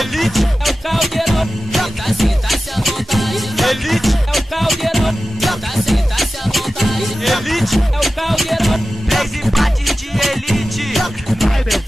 Elite, É o caldeirão. Senta, elite, É o caldeirão. Elite. É o caldeirão. Três empates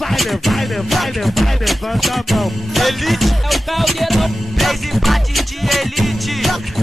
vai levar, vai levar, levanta a mão. Elite é o Taurierão. Três empates de elite.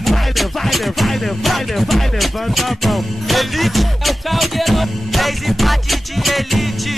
Vai levar, vai levar, vai levanta a mão. Elite é o Taurierão. Três empates de elite.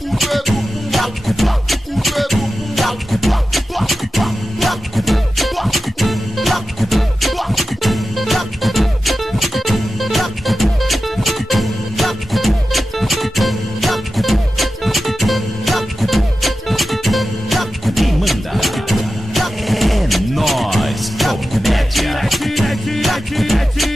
O dedo, o dedo, o dedo, o dedo.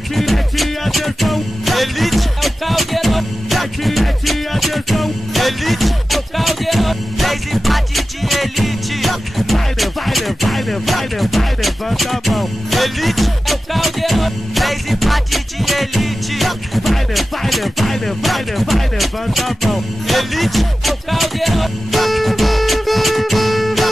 Tira, tira, atenção. elite, É o caldeirão. Tira, tira, atenção. elite. É o caldeirão. Três empates de elite. Vai, vai, vai, vai, vai, levanta a mão. Elite, É o caldeirão. três empates de elite. Vai, vai, vai, vai, vai, levanta a mão. Elite, É o caldeirão.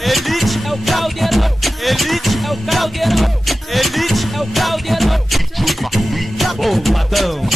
Elite, É o caldeirão. elite, É o caldeirão. elite. É o caldeirão. Boladão.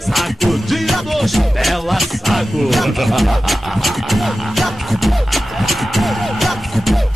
Sacudindo Bela Saco.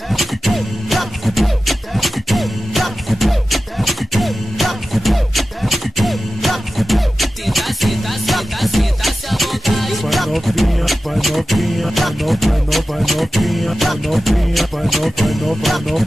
senta-se à vontade. Vai novinha, vai novinha, vai no- vai no- vai novinha, vai novinha, vai no- vai no-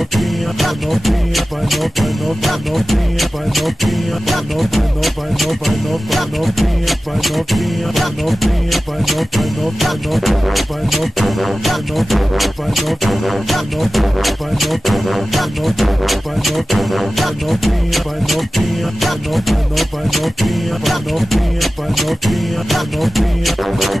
vai novinha, vai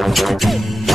novinha,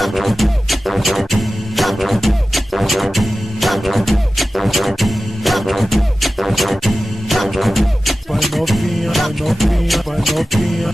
vai novinha, vai novinha,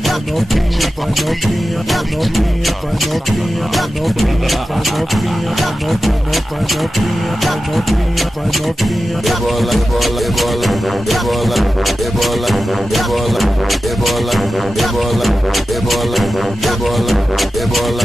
vai novinha, vai novinha, vai novinha, vai novinha. Ebola, ebola, ebola, ebola, ebola, ebola, ebola, ebola, ebola, ebola, ebola,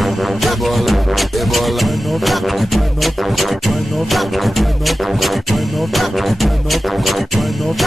ebola, ebola. Vai novinha, vai novinha, vai novinha, Elite,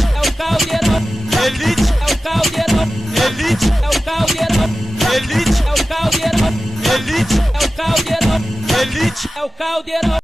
É o caldeirão. elite, É o caldeirão. elite, É o caldeirão. elite, É o caldeirão. elite, É o caldeirão. elite. É o caldeirão.